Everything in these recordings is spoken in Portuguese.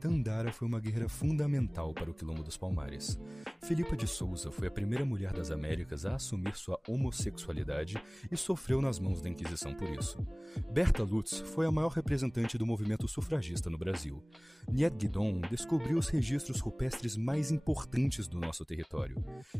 Tandara foi uma guerreira fundamental para o Quilombo dos Palmares. Filipa de Souza foi a primeira mulher das Américas a assumir sua homossexualidade e sofreu nas mãos da Inquisição por isso. Berta Lutz foi a maior representante do movimento sufragista no Brasil. Niet Guidon descobriu os registros rupestres mais importantes do nosso território.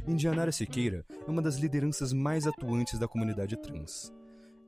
Indianara Siqueira é uma das lideranças mais atuantes da comunidade trans.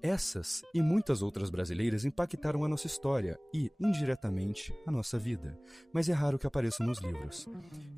Essas e muitas outras brasileiras impactaram a nossa história e, indiretamente, a nossa vida, mas é raro que apareçam nos livros.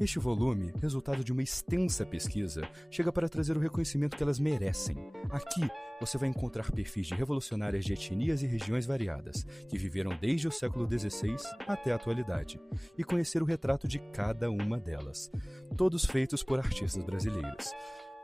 Este volume, resultado de uma extensa pesquisa, chega para trazer o reconhecimento que elas merecem. Aqui você vai encontrar perfis de revolucionárias de etnias e regiões variadas, que viveram desde o século XVI até a atualidade, e conhecer o retrato de cada uma delas, todos feitos por artistas brasileiros.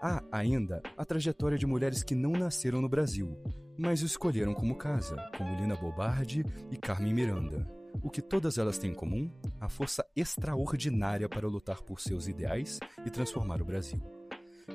Há ainda a trajetória de mulheres que não nasceram no Brasil, mas escolheram como casa, como Lina Bobardi e Carmen Miranda. O que todas elas têm em comum? A força extraordinária para lutar por seus ideais e transformar o Brasil.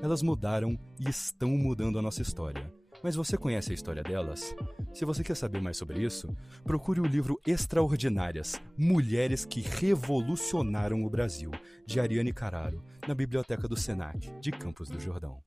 Elas mudaram e estão mudando a nossa história. Mas você conhece a história delas? Se você quer saber mais sobre isso, procure o livro Extraordinárias Mulheres que Revolucionaram o Brasil, de Ariane Cararo, na Biblioteca do Senac, de Campos do Jordão.